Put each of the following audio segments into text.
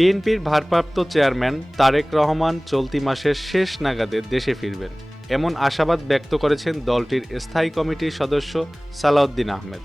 বিএনপির ভারপ্রাপ্ত চেয়ারম্যান তারেক রহমান চলতি মাসের শেষ নাগাদে দেশে ফিরবেন। এমন আশাবাদ ব্যক্ত করেছেন দলটির স্থায়ী কমিটির সদস্য সালাউদ্দিন আহমেদ।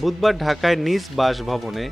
বুধবার ঢাকায় নিজ বাসভবনে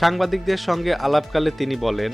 সাংবাদিকদের সঙ্গে আলাপকালে তিনি বলেন,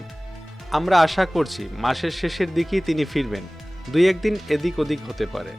আমরা আশা করছি মাসের শেষের দিকেই তিনি ফিরবেন, দুই একদিন এদিক ওদিক হতে পারে।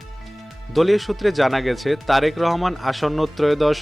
দলীয় সূত্রে জানা গেছে, তারেক রহমান আসন্ন ত্রয়োদশ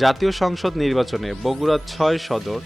জাতীয় সংসদ নির্বাচনে বগুড়া ছয় সদর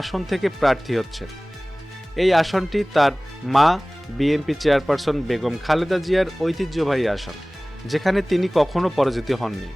আসন থেকে প্রার্থী হচ্ছেন। এই আসনটি তার মা, বিএনপি চেয়ারপারসন বেগম খালেদা জিয়ার ঐতিহ্যবাহী আসন, যেখানে তিনি কখনো পরাজিত হননি।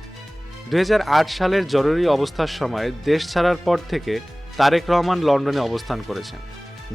দু হাজার আট সালের জরুরি অবস্থার সময় দেশ ছাড়ার পর থেকে তারেক রহমান লন্ডনে অবস্থান করেছেন।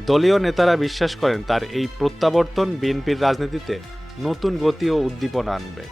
দলীয় নেতারা বিশ্বাস করেন তার এই প্রত্যাবর্তন বিএনপির রাজনীতিতে নতুন গতি ও উদ্দীপনা আনবে।